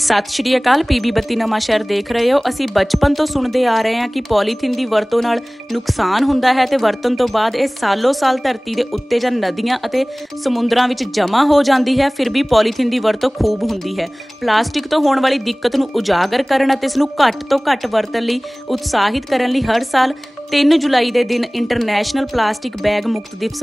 ਸਤਿ ਸ਼੍ਰੀ ਅਕਾਲ ਪੀਬੀ ਬੱਤੀ ਨਵਾਂਸ਼ਹਿਰ ਦੇਖ ਰਹੇ ਹੋ। ਅਸੀਂ ਬਚਪਨ ਤੋਂ ਸੁਣਦੇ ਆ ਰਹੇ ਹਾਂ ਕਿ ਪੋਲੀਥੀਨ ਦੀ ਵਰਤੋਂ ਨਾਲ ਨੁਕਸਾਨ ਹੁੰਦਾ ਹੈ ਤੇ ਵਰਤਣ ਤੋਂ ਬਾਅਦ ਇਹ ਸਾਲੋ ਸਾਲ ਧਰਤੀ ਦੇ ਉੱਤੇ ਜਾਂ ਨਦੀਆਂ ਅਤੇ ਸਮੁੰਦਰਾਂ ਵਿੱਚ ਜਮ੍ਹਾਂ ਹੋ ਜਾਂਦੀ ਹੈ, ਫਿਰ ਵੀ ਪੋਲੀਥੀਨ ਦੀ ਵਰਤੋਂ ਖੂਬ ਹੁੰਦੀ ਹੈ। ਪਲਾਸਟਿਕ ਤੋਂ ਹੋਣ ਵਾਲੀ ਦਿੱਕਤ ਨੂੰ ਉਜਾਗਰ ਕਰਨ ਅਤੇ ਇਸ ਨੂੰ ਘੱਟ ਤੋਂ ਘੱਟ ਵਰਤਣ ਲਈ, ਉਤਸ਼ਾਹਿਤ ਕਰਨ ਲਈ ਹਰ ਸਾਲ 3 ਜੁਲਾਈ ਦੇ ਦਿਨ ਇੰਟਰਨੈਸ਼ਨਲ ਪਲਾਸਟਿਕ ਬੈਗ ਮੁਕਤ ਦਿਵਸ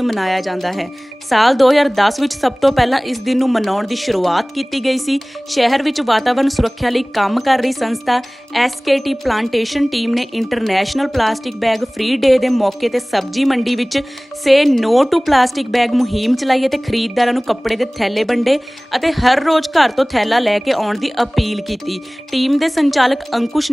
ਮਨਾਇਆ ਜਾਂਦਾ ਹੈ। ਸਾਲ 2010 ਵਿੱਚ ਸਭ ਤੋਂ ਪਹਿਲਾਂ ਇਸ ਦਿਨ ਨੂੰ ਮਨਾਉਣ ਦੀ ਸ਼ੁਰੂਆਤ ਕੀਤੀ ਗਈ ਸੀ। ਸ਼ਹਿਰ ਵਿੱਚ ਵਾਤਾਵਰਣ ਸੁਰੱਖਿਆ ਲਈ ਕੰਮ ਕਰ ਰਹੀ ਸੰਸਥਾ ਐਸਕੇਟੀ ਪਲਾਂਟੇਸ਼ਨ ਟੀਮ ਨੇ international plastic bag free day ਦੇ ਮੌਕੇ ਤੇ ਸਬਜ਼ੀ ਮੰਡੀ ਵਿੱਚ say no to plastic bag ਮੁਹਿੰਮ ਚਲਾਈ ਅਤੇ ਖਰੀਦਦਾਰਾਂ ਨੂੰ ਕੱਪੜੇ ਦੇ ਥੈਲੇ ਵੰਡੇ ਅਤੇ ਹਰ ਰੋਜ਼ ਘਰ ਤੋਂ ਥੈਲਾ ਲੈ ਕੇ ਆਉਣ ਦੀ ਅਪੀਲ ਕੀਤੀ। ਟੀਮ ਦੇ ਸੰਚਾਲਕ ਅੰਕੁਸ਼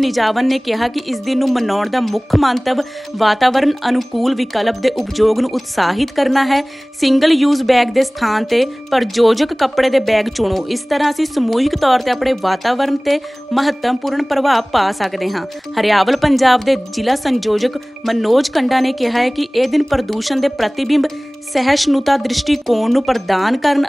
ਨਿਜਾਵਨ ਨੇ ਕਿਹਾ ਕਿ ਇਸ ਦਿਨ ਨੂੰ ਮਨਾਉਣ ਦਾ ਮੁੱਖ ਮੰਤਵ ਵਾਤਾਵਰਣ ਅਨੁਕੂਲ ਵਿਕਲਪ ਦੇ ਉਪਯੋਗ ਨੂੰ ਉਤਸ਼ਾਹਿਤ ਕਰਨਾ ਹੈ। ਸਿੰਗਲ ਯੂਜ਼ ਬੈਗ ਦੇ ਸਥਾਨ ਤੇ ਪ੍ਰਯੋਜਕ ਕੱਪੜੇ ਦੇ ਬੈਗ ਚੁਣੋ। ਇਸ ਤਰ੍ਹਾਂ ਅਸੀਂ ਸਮੂਹਿਕ ਤੌਰ ਤੇ ਆਪਣੇ ਵਾਤਾਵਰਣ ਤੇ ਮਹੱਤਵਪੂਰਨ ਪ੍ਰਭਾਵ ਪਾ ਸਕਦੇ ਹਾਂ। ਹਰਿਆਵਲ ਪੰਜਾਬ ਦੇ ਜ਼ਿਲ੍ਹਾ ਸੰਯੋਜਕ ਮਨੋਜ ਕੰਡਾ ਨੇ ਕਿਹਾ ਹੈ ਕਿ ਇਹ ਦਿਨ ਪ੍ਰਦੂਸ਼ਣ ਦੇ ਪ੍ਰਤੀਬਿੰਬ, ਸਹਿਸ਼ਨੁਤਾ ਦ੍ਰਿਸ਼ਟੀਕੋਣ ਨੂੰ ਪ੍ਰਦਾਨ ਕਰਨ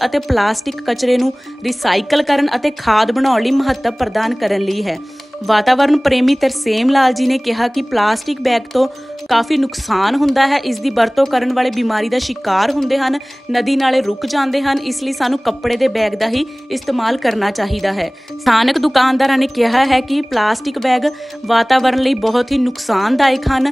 ਅਤੇ ਪਲਾਸਟਿਕ ਕਚਰੇ ਨੂੰ ਰੀਸਾਈਕਲ ਕਰਨ ਅਤੇ ਖਾਦ ਬਣਾਉਣ ਲਈ ਮਹੱਤਵ ਪ੍ਰਦਾਨ ਕਰਨ ਲਈ ਹੈ। ਵਾਤਾਵਰਣ ਪ੍ਰੇਮੀ ਤਰਸੇਮ ਲਾਲ ਜੀ ਨੇ ਕਿਹਾ ਕਿ ਪਲਾਸਟਿਕ ਬੈਗ ਤੋਂ ਕਾਫੀ ਨੁਕਸਾਨ ਹੁੰਦਾ ਹੈ। ਇਸ ਦੀ ਵਰਤੋਂ ਕਰਨ ਵਾਲੇ ਬਿਮਾਰੀ ਦਾ ਸ਼ਿਕਾਰ ਹੁੰਦੇ ਹਨ, ਨਦੀ ਨਾਲੇ ਰੁਕ ਜਾਂਦੇ ਹਨ, ਇਸ ਲਈ ਸਾਨੂੰ ਕੱਪੜੇ ਦੇ ਬੈਗ ਦਾ ਹੀ ਇਸਤੇਮਾਲ ਕਰਨਾ ਚਾਹੀਦਾ ਹੈ। ਸਥਾਨਕ ਦੁਕਾਨਦਾਰਾਂ ਨੇ ਕਿਹਾ ਹੈ ਕਿ ਪਲਾਸਟਿਕ ਬੈਗ ਵਾਤਾਵਰਣ ਲਈ ਬਹੁਤ ਹੀ ਨੁਕਸਾਨਦਾਇਕ ਹਨ।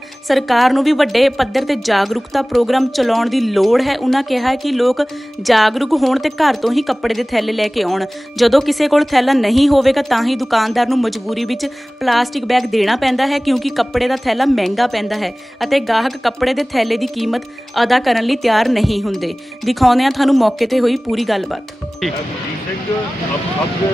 ਸਰਕਾਰ ਨੂੰ ਵੀ ਵੱਡੇ ਪੱਧਰ ਤੇ ਜਾਗਰੂਕਤਾ ਪ੍ਰੋਗਰਾਮ ਚਲਾਉਣ ਦੀ ਲੋੜ ਹੈ। ਉਹਨਾਂ ਕਿਹਾ ਕਿ ਲੋਕ ਜਾਗਰੂਕ ਹੋਣ ਤੇ ਘਰ ਤੋਂ ਹੀ ਕੱਪੜੇ ਦੇ ਥੈਲੇ ਲੈ ਕੇ ਆਉਣ। ਜਦੋਂ ਕਿਸੇ ਕੋਲ ਥੈਲਾ ਨਹੀਂ ਹੋਵੇਗਾ, ਤਾਂ ਹੀ ਦੁਕਾਨਦਾਰ ਨੂੰ ਮਜਬੂਰੀ ਵਿੱਚ ਪਲਾਸਟਿਕ ਬੈਗ ਦੇਣਾ ਪੈਂਦਾ ਹੈ ਕਿਉਂਕਿ ਕੱਪੜੇ ਦਾ ਥੈਲਾ ਮਹਿੰਗਾ ਪੈਂਦਾ ਹੈ ਅਤੇ ਗਾਹਕ ਕੱਪੜੇ ਦੇ ਥੈਲੇ ਦੀ ਕੀਮਤ ਅਦਾ ਕਰਨ ਲਈ ਤਿਆਰ ਨਹੀਂ ਹੁੰਦੇ ਦਿਖਾਉਂਦੇ ਹਾਂ ਤੁਹਾਨੂੰ ਮੌਕੇ ਤੇ ਹੋਈ ਪੂਰੀ ਗੱਲਬਾਤ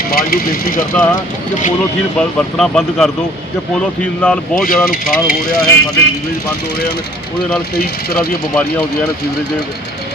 ਸਮਾਜ ਨੂੰ ਬੇਨਤੀ ਕਰਦਾ ਹਾਂ ਕਿ ਪੋਲੋਥੀਨ ਵਰਤਣਾ ਬੰਦ ਕਰ ਦਿਓ ਕਿ ਪੋਲੋਥੀਨ ਨਾਲ ਬਹੁਤ ਜ਼ਿਆਦਾ ਨੁਕਸਾਨ ਹੋ ਰਿਹਾ ਹੈ ਸਾਡੇ ਸੀਵਰੇਜ ਬੰਦ ਹੋ ਰਹੇ ਹਨ ਉਹਦੇ ਨਾਲ ਕਈ ਤਰ੍ਹਾਂ ਦੀਆਂ ਬਿਮਾਰੀਆਂ ਹੁੰਦੀਆਂ ਨੇ ਸੀਵਰੇਜ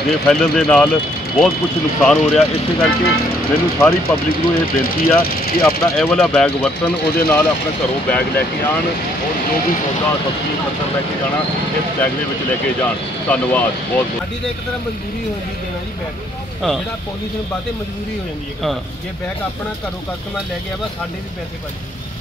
ਦੇ ਫੈਲਣ ਦੇ ਨਾਲ ਬਹੁਤ ਕੁਝ ਨੁਕਸਾਨ ਹੋ ਰਿਹਾ। ਇਸੇ ਕਰਕੇ ਮੈਨੂੰ ਸਾਰੀ ਪਬਲਿਕ ਨੂੰ ਇਹ ਬੇਨਤੀ ਆ ਕਿ ਆਪਣਾ ਇਹ ਵਾਲਾ ਬੈਗ ਵਰਤਣ ਉਹਦੇ ਨਾਲ ਆਪਣੇ ਘਰੋਂ ਬੈਗ ਲੈ ਕੇ ਆਣ ਔਰ ਜੋ ਵੀ ਸੌਦਾ ਸਬਜ਼ੀ ਪੱਤਰ ਲੈ ਕੇ ਜਾਣਾ ਇਸ ਬੈਗ ਦੇ ਵਿੱਚ ਲੈ ਕੇ ਜਾਣ। ਧੰਨਵਾਦ ਬਹੁਤ ਬਹੁਤ। ਸਾਡੀ ਤਾਂ ਇੱਕ ਤਰ੍ਹਾਂ ਮਜਬੂਰੀ ਹੋ ਜਾਂਦੀ ਦੇਣਾ ਜੀ ਬੈਗ ਹਾਂ। ਜਿਹੜਾ ਪੋਲੀਥੀਨ ਬਾਤੇ ਮਜਬੂਰੀ ਹੋ ਜਾਂਦੀ ਹੈ। ਜੇ ਬੈਗ ਆਪਣਾ ਘਰੋਂ ਕਸਟਮਰ ਲੈ ਗਿਆ ਵਾ ਸਾਡੇ ਵੀ ਪੈਸੇ ਬਚ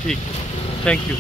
ਠੀਕ। Thank you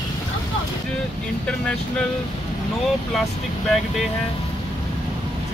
international no plastic bag day ਹੈ।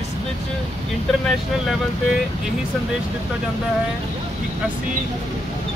ਇਸ ਵਿੱਚ ਇੰਟਰਨੈਸ਼ਨਲ ਲੈਵਲ ਤੇ ਇਹੀ ਸੰਦੇਸ਼ ਦਿੱਤਾ ਜਾਂਦਾ ਹੈ ਕਿ ਅਸੀਂ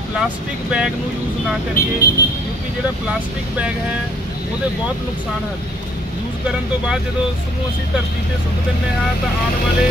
ਪਲਾਸਟਿਕ ਬੈਗ ਨੂੰ ਯੂਜ਼ ਨਾ ਕਰੀਏ, ਕਿਉਂਕਿ ਜਿਹੜਾ ਪਲਾਸਟਿਕ ਬੈਗ ਹੈ, ਉਹਦੇ ਬਹੁਤ ਨੁਕਸਾਨ ਹਨ। ਯੂਜ਼ ਕਰਨ ਤੋਂ ਬਾਅਦ ਜਦੋਂ ਉਸ ਨੂੰ ਅਸੀਂ ਧਰਤੀ ਤੇ ਸੁੱਟ ਦਿੰਦੇ ਹਾਂ, ਤਾਂ ਆਉਣ ਵਾਲੇ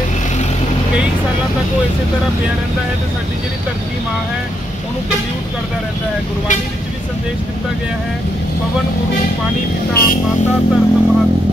ਕਈ ਸਾਲਾਂ ਤੱਕ ਉਹ ਇਸੇ ਤਰ੍ਹਾਂ ਪਿਆ ਰਹਿੰਦਾ ਹੈ ਤੇ ਸਾਡੀ ਜਿਹੜੀ ਧਰਤੀ ਮਾਂ ਹੈ, ਉਹਨੂੰ ਪੋਲਿਊਟ ਕਰਦਾ ਰਹਿੰਦਾ ਹੈ। ਗੁਰਬਾਣੀ ਵਿੱਚ ਵੀ ਸੰਦੇਸ਼ ਦਿੱਤਾ ਗਿਆ ਹੈ, ਪਵਨ, ਗੁਰੂ, ਪਾਣੀ, ਪਿਤਾ, ਮਾਤਾ ਧਰਤ ਮਹਤ।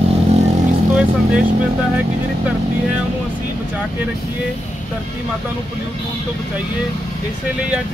ਤੋਂ ਇਹ ਸੰਦੇਸ਼ ਮਿਲਦਾ ਹੈ ਕਿ ਜਿਹੜੀ ਧਰਤੀ ਹੈ, ਉਹਨੂੰ ਅਸੀਂ ਬਚਾ ਕੇ ਰੱਖੀਏ, ਧਰਤੀ ਮਾਤਾ ਨੂੰ ਪੋਲਿਊਟ ਹੋਣ ਤੋਂ ਬਚਾਈਏ। ਇਸੇ ਲਈ ਅੱਜ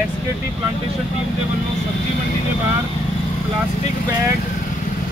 ਐਸਕੇਟੀ ਪਲਾਂਟੇਸ਼ਨ ਟੀਮ ਦੇ ਵੱਲੋਂ ਸਬਜ਼ੀ ਮੰਡੀ ਦੇ ਬਾਹਰ ਪਲਾਸਟਿਕ ਬੈਗ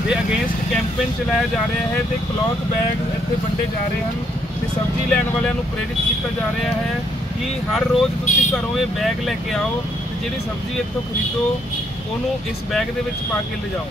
ਦੇ ਅਗੇਂਸਟ ਕੈਂਪੇਨ ਚਲਾਇਆ ਜਾ ਰਿਹਾ ਹੈ ਤੇ ਕਲੌਥ ਬੈਗ ਇੱਥੇ ਵੰਡੇ ਜਾ ਰਹੇ ਹਨ ਤੇ ਸਬਜ਼ੀ ਲੈਣ ਵਾਲਿਆਂ ਨੂੰ ਪ੍ਰੇਰਿਤ ਕੀਤਾ ਜਾ ਰਿਹਾ ਹੈ ਕਿ ਹਰ ਰੋਜ਼ ਤੁਸੀਂ ਘਰੋਂ ਇਹ ਬੈਗ ਲੈ ਕੇ ਆਓ ਤੇ ਜਿਹੜੀ ਸਬਜ਼ੀ ਇੱਥੋਂ ਖਰੀਦੋ, ਉਹਨੂੰ ਇਸ ਬੈਗ ਦੇ ਵਿੱਚ ਪਾ ਕੇ ਲਿਜਾਓ।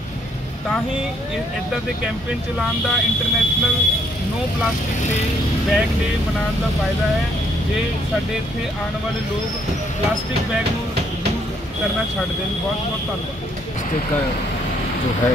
ਤਾਂ ਹੀ ਇਦਾਂ ਦੇ ਕੈਂਪੇਨ ਚਲਾਉਣ ਦਾ international no plastic day bag day ਮਨਾਉਣ ਦਾ ਫਾਇਦਾ ਹੈ ਜੇ ਸਾਡੇ ਇੱਥੇ ਆਉਣ ਵਾਲੇ ਲੋਕ ਪਲਾਸਟਿਕ ਬੈਗ ਨੂੰ ਯੂਜ਼ ਕਰਨਾ ਛੱਡ ਦੇਣ ਬਹੁਤ ਬਹੁਤ ਧੰਨਵਾਦ प्लास्टिक का जो है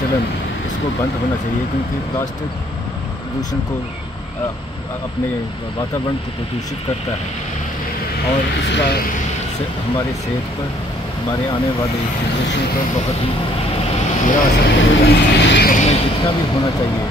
चलन इसको बंद होना चाहिए क्योंकि प्लास्टिक प्रदूषण को अ, अपने वातावरण को प्रदूषित करता है और इसका से, हमारे सेहत पर हमारे आने वाले जनरेशन पर बहुत ही बुरा असर पड़ेगा तो हमें जितना भी होना चाहिए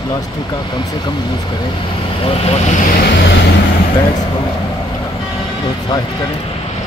प्लास्टिक का कम से कम यूज़ करें और कॉटन के बैग्स को प्रोत्साहित करें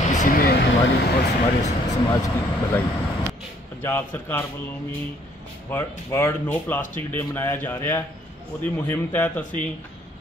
इसी में हमारी और हमारे समाज की भलाई है ਪੰਜਾਬ ਸਰਕਾਰ ਵੱਲੋਂ ਵੀ ਵਰਲਡ ਨੋ ਪਲਾਸਟਿਕ ਡੇ ਮਨਾਇਆ ਜਾ ਰਿਹਾ ਹੈ ਉਹਦੀ ਮੁਹਿੰਮ ਤਹਿਤ ਅਸੀਂ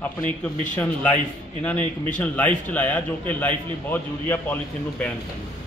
ਆਪਣੀ ਇੱਕ ਮਿਸ਼ਨ ਲਾਈਫ ਇਹਨਾਂ ਨੇ ਇੱਕ ਮਿਸ਼ਨ ਲਾਈਫ ਚਲਾਇਆ ਜੋ ਕਿ ਲਾਈਫ ਲਈ ਬਹੁਤ ਜ਼ਰੂਰੀ ਹੈ ਪੋਲੀਥੀਨ ਨੂੰ ਬੈਨ ਕਰਨਾ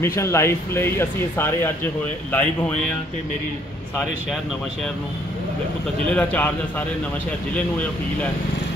ਮਿਸ਼ਨ ਲਾਈਫ ਲਈ ਅਸੀਂ ਸਾਰੇ ਅੱਜ ਹੋਏ, ਲਾਈਵ ਹੋਏ ਆ ਤੇ ਮੇਰੀ ਸਾਰੇ ਸ਼ਹਿਰ ਨਵਾਂ ਸ਼ਹਿਰ ਨੂੰ ਬਿਲਕੁਲ ਤਾਂ ਜ਼ਿਲ੍ਹੇ ਦਾ ਚਾਰਜ ਹੈ, ਸਾਰੇ ਨਵਾਂ ਸ਼ਹਿਰ ਜ਼ਿਲ੍ਹੇ ਨੂੰ ਇਹ ਅਪੀਲ ਹੈ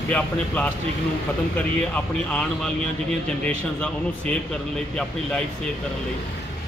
ਕਿ ਆਪਣੇ ਪਲਾਸਟਿਕ ਨੂੰ ਖਤਮ ਕਰੀਏ, ਆਪਣੀ ਆਉਣ ਵਾਲੀਆਂ ਜਿਹੜੀਆਂ ਜਨਰੇਸ਼ਨਸ ਆ ਉਹਨੂੰ ਸੇਵ ਕਰਨ ਲਈ ਤੇ ਆਪਣੀ ਲਾਈਫ ਸੇਵ ਕਰਨ ਲਈ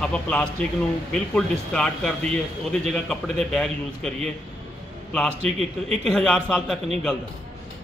ਆਪਾਂ ਪਲਾਸਟਿਕ ਨੂੰ ਬਿਲਕੁਲ ਡਿਸਕਾਰਡ ਕਰ ਦਈਏ, ਉਹਦੀ ਜਗ੍ਹਾ ਕੱਪੜੇ ਦੇ ਬੈਗ ਯੂਜ਼ ਕਰੀਏ। ਪਲਾਸਟਿਕ ਇੱਕ 1000 ਸਾਲ ਤੱਕ ਨਹੀਂ ਗਲਦਾ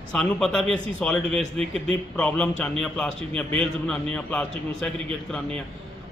ਸਾਨੂੰ ਪਤਾ ਵੀ ਅਸੀਂ ਸੋਲਿਡ ਵੇਸਟ ਦੀ ਕਿੰਨੀ ਪ੍ਰੋਬਲਮ ਚਾਹੁੰਦੇ ਆ ਪਲਾਸਟਿਕ ਦੀਆਂ ਬੇਲਸ ਬਣਾਉਂਦੇ ਆ ਪਲਾਸਟਿਕ ਨੂੰ ਸੈਗਰੀਗੇਟ ਕਰਾਉਂਦੇ ਆ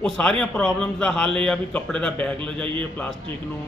ਉਹ ਸਾਰੀਆਂ ਪ੍ਰੋਬਲਮਸ ਦਾ ਹੱਲ ਇਹ ਆ ਵੀ ਕੱਪੜੇ ਦਾ ਬੈਗ ਲਿਜਾਈਏ ਪਲਾਸਟਿਕ ਨੂੰ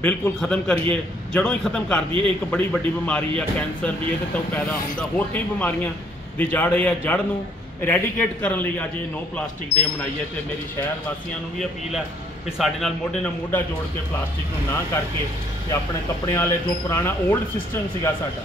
ਬਿਲਕੁਲ ਖਤਮ ਕਰੀਏ ਜੜੋਂ ਹੀ ਖਤਮ ਕਰ ਦਈਏ, ਇੱਕ ਬੜੀ ਵੱਡੀ ਬਿਮਾਰੀ ਆ ਕੈਂਸਰ ਵੀ ਇਹਦੇ ਤੋਂ ਪੈਦਾ ਹੁੰਦਾ, ਹੋਰ ਕਈ ਬਿਮਾਰੀਆਂ ਦੀ ਜੜ ਇਹ ਆ, ਜੜ ਨੂੰ ਰੈਡੀਕੇਟ ਕਰਨ ਲਈ ਅੱਜ ਇਹ ਨੋ ਪਲਾਸਟਿਕ ਡੇ ਮਨਾਈਏ ਤੇ ਮੇਰੀ ਸ਼ਹਿਰ ਵਾਸੀਆਂ ਨੂੰ ਵੀ ਅਪੀਲ ਹੈ ਵੀ ਸਾਡੇ ਨਾਲ ਮੋਢੇ ਨਾਲ ਮੋਢਾ ਜੋੜ ਕੇ ਪਲਾਸਟਿਕ ਨੂੰ ਨਾ ਕਰਕੇ ਤੇ ਆਪਣੇ ਕੱਪੜਿਆਂ ਵਾਲੇ, ਜੋ ਪੁਰਾਣਾ 올ਡ ਸਿਸਟਮ ਸੀਗਾ ਸਾਡਾ,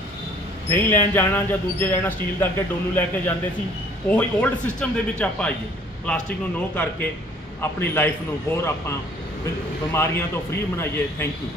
ਨਹੀਂ ਲੈਣ ਜਾਣਾ ਜਾਂ ਦੂਜੇ ਲੈਣਾ ਸਟੀਲ ਦਾ ਅੱਗੇ ਡੋਲੂ ਲੈ ਕੇ ਜਾਂਦੇ ਸੀ, ਉਹੀ 올ਡ ਸਿਸਟਮ ਦੇ ਵਿੱਚ ਆਪਾਂ ਆਈਏ ਪਲਾਸਟਿਕ ਨੂੰ ਨੋ ਕਰਕੇ ਆਪਣੀ ਲਾਈਫ ਨੂੰ ਹੋਰ ਆਪਾਂ ਬਿ- ਬਿਮਾਰੀਆਂ ਤੋਂ ਫ੍ਰੀ ਬਣਾਈਏ ਥੈਂਕ ਯੂ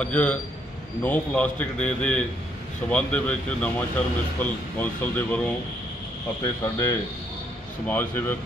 ਅੱਜ ਨੋ ਪਲਾਸਟਿਕ ਡੇ ਦੇ ਸਬੰਧ ਦੇ ਵਿੱਚ ਨਵਾਂਸ਼ਹਿਰ ਮਿਊਨਿਸਪਲ ਕੌਂਸਲ ਦੇ ਵੱਲੋਂ ਅਤੇ ਸਾਡੇ ਸਮਾਜ ਸੇਵਕ,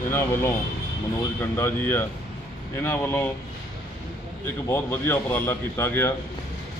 ਇਹਨਾਂ ਵੱਲੋਂ ਮਨੋਜ ਕੰਡਾ ਜੀ ਆ, ਇਹਨਾਂ ਵੱਲੋਂ ਇੱਕ ਬਹੁਤ ਵਧੀਆ ਉਪਰਾਲਾ ਕੀਤਾ ਗਿਆ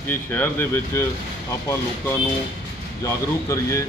ਕਿ ਸ਼ਹਿਰ ਦੇ ਵਿੱਚ ਆਪਾਂ ਲੋਕਾਂ ਨੂੰ ਜਾਗਰੂਕ ਕਰੀਏ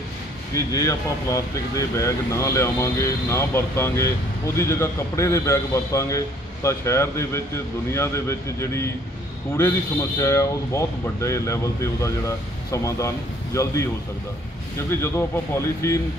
ਕਿ ਜੇ ਆਪਾਂ ਪਲਾਸਟਿਕ ਦੇ ਬੈਗ ਨਾ ਲਿਆਵਾਂਗੇ, ਨਾ ਵਰਤਾਂਗੇ, ਉਹਦੀ ਜਗ੍ਹਾ ਕੱਪੜੇ ਦੇ ਬੈਗ ਵਰਤਾਂਗੇ, ਤਾਂ ਸ਼ਹਿਰ ਦੇ ਵਿੱਚ, ਦੁਨੀਆ ਦੇ ਵਿੱਚ ਜਿਹੜੀ ਕੂੜੇ ਦੀ ਸਮੱਸਿਆ ਆ, ਉਹ ਬਹੁਤ ਵੱਡੇ ਲੈਵਲ ਤੇ ਉਹਦਾ ਜਿਹੜਾ ਸਮਾਧਾਨ ਜਲਦੀ ਹੋ ਸਕਦਾ। ਕਿਉਂਕਿ ਜਦੋਂ ਆਪਾਂ ਪੋਲੀਥੀਨ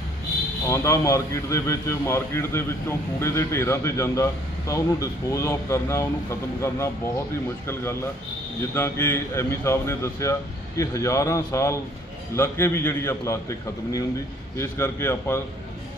ਆਉਂਦਾ ਮਾਰਕੀਟ ਦੇ ਵਿੱਚ ਮਾਰਕੀਟ ਦੇ ਵਿੱਚੋਂ ਕੂੜੇ ਦੇ ਢੇਰਾਂ ਤੇ ਜਾਂਦਾ, ਤਾਂ ਉਹਨੂੰ ਡਿਸਪੋਜ਼ ਆਫ ਕਰਨਾ, ਉਹਨੂੰ ਖਤਮ ਕਰਨਾ ਬਹੁਤ ਹੀ ਮੁਸ਼ਕਲ ਗੱਲ ਆ। ਜਿੱਦਾਂ ਕਿ ਐਮੀ ਸਾਹਿਬ ਨੇ ਦੱਸਿਆ ਕਿ ਹਜ਼ਾਰਾਂ ਸਾਲ ਲੱਗ ਕੇ ਵੀ ਜਿਹੜੀ ਆ ਪਲਾਸਟਿਕ ਖਤਮ ਨਹੀਂ ਹੁੰਦੀ। ਇਸ ਕਰਕੇ ਆਪਾਂ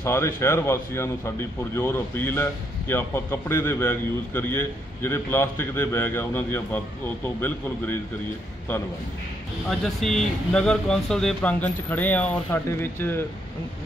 ਸਾਰੇ ਸ਼ਹਿਰ ਵਾਸੀਆਂ ਨੂੰ ਸਾਡੀ ਪੁਰਜੋਰ ਅਪੀਲ ਹੈ ਕਿ ਆਪਾਂ ਕੱਪੜੇ ਦੇ ਬੈਗ ਯੂਜ਼ ਕਰੀਏ, ਜਿਹੜੇ ਪਲਾਸਟਿਕ ਦੇ ਬੈਗ ਆ, ਉਹਨਾਂ ਦੀਆਂ ਉਹ ਤੋਂ ਬਿਲਕੁਲ ਗੁਰੇਜ਼ ਕਰੀਏ। ਧੰਨਵਾਦ ਅੱਜ ਅਸੀਂ ਨਗਰ ਕੌਂਸਲ ਦੇ ਪ੍ਰਾਂਗਣ 'ਚ ਖੜੇ ਹਾਂ ਔਰ ਸਾਡੇ ਵਿੱਚ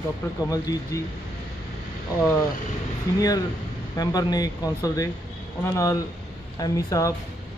ਡਾਕਟਰ ਕਮਲਜੀਤ ਜੀ ਸੀਨੀਅਰ ਮੈਂਬਰ ਨੇ ਕੌਂਸਲ ਦੇ। ਉਹਨਾਂ ਨਾਲ ਐਮਈ ਸਾਹਿਬ,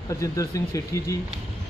ਹਰਜਿੰਦਰ ਸਿੰਘ ਸੇਠੀ ਜੀ,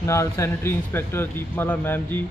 ਨਾਲ ਸੈਨੇਟਰੀ ਇੰਸਪੈਕਟਰ ਦੀਪਮਾਲਾ ਮੈਮ ਜੀ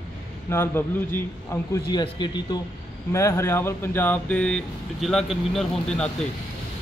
ਨਾਲ ਬਬਲੂ ਜੀ, ਅੰਕੁਸ਼ ਜੀ ਐਸਕੇਟੀ ਤੋਂ। ਮੈਂ ਹਰਿਆਵਲ, ਪੰਜਾਬ ਦੇ ਜ਼ਿਲ੍ਹਾ ਕਨਵੀਨਰ ਹੋਣ ਦੇ ਨਾਤੇ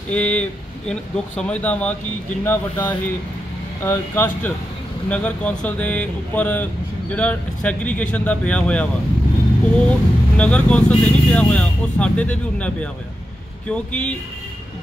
ਇਹ ਦੁੱਖ ਸਮਝਦਾ ਵਾਂ ਕਿ ਜਿੰਨਾ ਵੱਡਾ ਇਹ ਕਸ਼ਟ ਨਗਰ ਕੌਂਸਲ ਦੇ ਉੱਪਰ ਜਿਹੜਾ ਸੈਗਰੀਗੇਸ਼ਨ ਦਾ ਪਿਆ ਹੋਇਆ ਵਾ, ਉਹ ਨਗਰ ਕੌਂਸਲ ਤੇ ਨਹੀਂ ਪਿਆ ਹੋਇਆ, ਉਹ ਸਾਡੇ ਤੇ ਵੀ ਉਨਾ ਪਿਆ ਹੋਇਆ। ਕਿਉਂਕਿ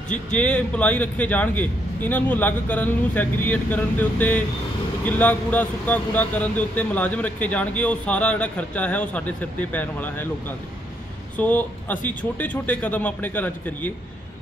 ਜਿ- ਜੇ EMPLOYE ਰੱਖੇ ਜਾਣਗੇ, ਇਹਨਾਂ ਨੂੰ ਅਲੱਗ ਕਰਨ ਨੂੰ ਸੈਗਰੀਗੇਟ ਕਰਨ ਦੇ ਉੱਤੇ ਗਿੱਲਾ ਕੂੜਾ, ਸੁੱਕਾ ਕੂੜਾ ਕਰਨ ਦੇ ਉੱਤੇ ਮੁਲਾਜ਼ਮ ਰੱਖੇ ਜਾਣਗੇ। ਉਹ ਸਾਰਾ ਜਿਹੜਾ ਖਰਚਾ ਹੈ, ਉਹ ਸਾਡੇ ਸਿਰ ਤੇ ਪੈਣ ਵਾਲਾ ਹੈ ਲੋਕਾਂ ਦੇ। ਸੋ ਅਸੀਂ ਛੋਟੇ-ਛੋਟੇ ਕਦਮ ਆਪਣੇ ਘਰਾਂ 'ਚ ਕਰੀਏ।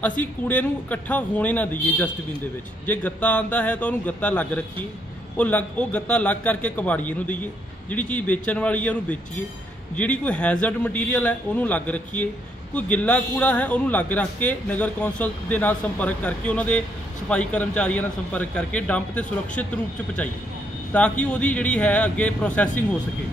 ਅਸੀਂ ਕੂੜੇ ਨੂੰ ਇਕੱਠਾ ਹੋਣੇ ਨਾ ਦਈਏ ਡਸਟਬਿਨ ਦੇ ਵਿੱਚ। ਜੇ ਗੱਤਾ ਆਂਦਾ ਹੈ ਤਾਂ ਉਹਨੂੰ ਗੱਤਾ ਲੱਗ ਰੱਖੀਏ। ਉਹ ਲੱਗ, ਉਹ ਗੱਤਾ ਲੱਗ ਕਰਕੇ ਕਬਾੜੀਏ ਨੂੰ ਦਈਏ। ਜਿਹੜੀ ਚੀਜ਼ ਵੇਚਣ ਵਾਲੀ ਹੈ ਉਹਨੂੰ ਵੇਚੀਏ। ਜਿਹੜੀ ਕੋਈ ਹੈਜ਼ਰਡ ਮਟੀਰੀਅਲ ਹੈ, ਉਹਨੂੰ ਲੱਗ ਰੱਖੀਏ। ਕੋਈ ਗਿੱਲਾ ਕੂੜਾ ਹੈ, ਉਹਨੂੰ ਲੱਗ ਰੱਖ ਕੇ ਨਗਰ ਕੌਂਸਲ ਦੇ ਨਾਲ ਸੰਪਰਕ ਕਰਕੇ ਉਹਨਾਂ ਦੇ ਸਫ਼ਾਈ ਕਰਮਚਾਰੀਆਂ ਨਾਲ ਸੰਪਰਕ ਕਰਕੇ ਡੰਪ ਤੇ ਸੁਰੱਖਿਅਤ ਰੂਪ 'ਚ ਪਹੁੰਚਾਈਏ ਤਾਂ ਕਿ ਉਹਦੀ ਜਿਹੜੀ ਹੈ ਅੱਗੇ ਪ੍ਰੋਸੈਸਿੰਗ ਹੋ ਸਕੇ।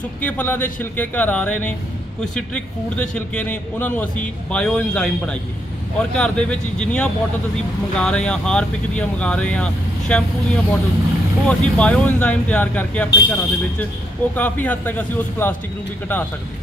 ਸੁੱਕੇ ਫਲਾਂ ਦੇ ਛਿਲਕੇ ਘਰ ਆ ਰਹੇ ਨੇ, ਕੋਈ ਸਿਟ੍ਰਿਕ ਫੂਡ ਦੇ ਛਿਲਕੇ ਨੇ, ਉਹਨਾਂ ਨੂੰ ਅਸੀਂ ਬਾਇਓ ਐਂਜ਼ਾਈਮ ਬਣਾਈਏ। ਔਰ ਘਰ ਦੇ ਵਿੱਚ ਜਿੰਨੀਆਂ ਬੋਟਲ ਅਸੀਂ ਮੰਗਾ ਰਹੇ ਹਾਂ ਹਾਰਪਿਕ ਦੀਆਂ ਮੰਗਾ ਰਹੇ ਹਾਂ ਸ਼ੈਂਪੂ ਦੀਆਂ ਬੋਟਲ ਉਹ ਅਸੀਂ ਬਾਇਓ ਐਂਜ਼ਾਈਮ ਤਿਆਰ ਕਰਕੇ ਆਪਣੇ ਘਰਾਂ ਦੇ ਵਿੱਚ, ਉਹ ਕਾਫੀ ਹੱਦ ਤੱਕ ਅਸੀਂ ਉਸ ਪਲਾਸਟਿਕ ਨੂੰ ਵੀ ਘਟਾ ਸਕਦੇ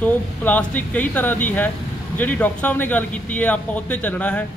ਸੋ ਪਲਾਸਟਿਕ ਕਈ ਤਰ੍ਹਾਂ ਦੀ ਹੈ, ਜਿਹੜੀ ਡਾਕਟਰ ਸਾਹਿਬ ਨੇ ਗੱਲ ਕੀਤੀ ਹੈ, ਆਪਾਂ ਉੱਤੇ ਚੱਲਣਾ ਹੈ।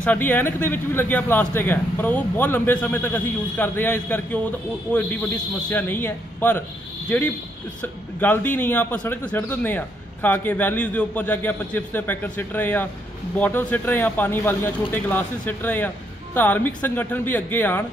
ਸਾਡੀ ਐਨਕ ਦੇ ਵਿੱਚ ਵੀ ਲੱਗਿਆ ਪਲਾਸਟਿਕ ਹੈ, ਪਰ ਉਹ ਬਹੁਤ ਲੰਬੇ ਸਮੇਂ ਤੱਕ ਅਸੀਂ ਯੂਜ਼ ਕਰਦੇ ਆ ਇਸ ਕਰਕੇ ਉਹ ਉਹ ਐਡੀ ਵੱਡੀ ਸਮੱਸਿਆ ਨਹੀਂ ਹੈ। ਪਰ ਜਿਹੜੀ ਸ- ਗਲਦੀ ਨਹੀਂ ਆ, ਆਪਾਂ ਸੜਕ ਤੇ ਸਿੱਟ ਦਿੰਦੇ ਆ ਖਾ ਕੇ ਵੈਲੀਜ਼ ਦੇ ਉੱਪਰ ਜਾ ਕੇ ਆਪਾਂ ਚਿਪਸ ਦੇ ਪੈਕਟ ਸਿੱਟ ਰਹੇ ਆ ਬੋਟਲ ਸਿੱਟ ਰਹੇ ਆ ਪਾਣੀ ਵਾਲੀਆਂ ਛੋਟੇ ਗਲਾਸਿਸ ਸਿੱਟ ਰਹੇ ਆ ਧਾਰਮਿਕ ਸੰਗਠਨ ਵੀ ਅੱਗੇ ਆਣ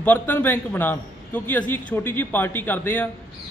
ਬਰਤਨ ਬੈਂਕ ਬਣਾਉਣ, ਕਿਉਂਕਿ ਅਸੀਂ ਇੱਕ ਛੋਟੀ ਜੀ ਪਾਰਟੀ ਕਰਦੇ ਆ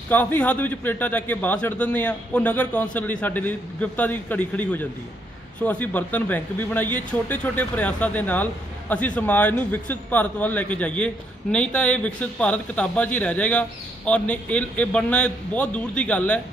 ਕਾਫੀ ਹੱਦ ਵਿੱਚ ਪਲੇਟਾਂ ਚੱਕ ਕੇ ਬਾਹਰ ਸਿੱਟ ਦਿੰਦੇ ਆ ਉਹ ਨਗਰ ਕੌਂਸਲ ਲਈ ਸਾਡੇ ਲਈ ਵਿਪਤਾ ਦੀ ਘੜੀ ਖੜੀ ਹੋ ਜਾਂਦੀ ਹੈ। ਸੋ ਅਸੀਂ ਬਰਤਨ ਬੈਂਕ ਵੀ ਬਣਾਈਏ ਛੋਟੇ ਛੋਟੇ ਪ੍ਰਯਾਸਾਂ ਦੇ ਨਾਲ ਅਸੀਂ ਸਮਾਜ ਨੂੰ ਵਿਕਸਿਤ ਭਾਰਤ ਵੱਲ ਲੈ ਕੇ ਜਾਈਏ। ਨਹੀਂ ਤਾਂ ਇਹ ਵਿਕਸਿਤ ਭਾਰਤ ਕਿਤਾਬਾਂ 'ਚ ਹੀ ਰਹਿ ਜਾਏਗਾ ਔਰ ਨੇ- ਇਹ ਇਹ ਬਣਨਾ ਬਹੁਤ ਦੂਰ ਦੀ ਗੱਲ ਹੈ।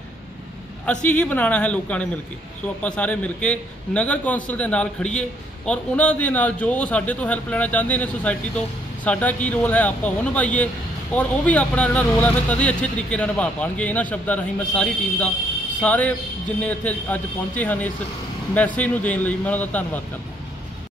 ਅਸੀਂ ਹੀ ਬਣਾਉਣਾ ਹੈ ਲੋਕਾਂ ਨੇ ਮਿਲ ਕੇ। ਸੋ ਆਪਾਂ ਸਾਰੇ ਮਿਲ ਕੇ ਨਗਰ ਕੌਂਸਲ ਦੇ ਨਾਲ ਖੜੀਏ ਔਰ ਉਹਨਾਂ ਦੇ ਨਾਲ ਜੋ ਸਾਡੇ ਤੋਂ ਹੈਲਪ ਲੈਣਾ ਚਾਹੁੰਦੇ ਨੇ ਸੁਸਾਇਟੀ ਤੋਂ, ਸਾਡਾ ਕੀ ਰੋਲ ਹੈ ਆਪਾਂ ਉਹ ਨਿਭਾਈਏ ਔਰ ਉਹ ਵੀ ਆਪਣਾ ਜਿਹੜਾ ਰੋਲ ਹੈ ਫਿਰ ਤਦੇ ਅੱਛੇ ਤਰੀਕੇ ਨਾਲ ਨਿਭਾ ਪਾਣਗੇ। ਇਹਨਾਂ ਸ਼ਬਦਾਂ ਰਾਹੀਂ ਮੈਂ ਸਾਰੀ ਟੀਮ ਦਾ, ਸਾਰੇ ਜਿੰਨੇ ਇੱਥੇ ਅੱਜ ਪਹੁੰਚੇ ਹਨ ਇਸ ਮੈਸੇਜ ਨੂੰ ਦੇਣ ਲਈ ਮੈਂ ਉਹਨਾਂ ਦਾ ਧੰਨਵਾਦ ਕਰਦਾ।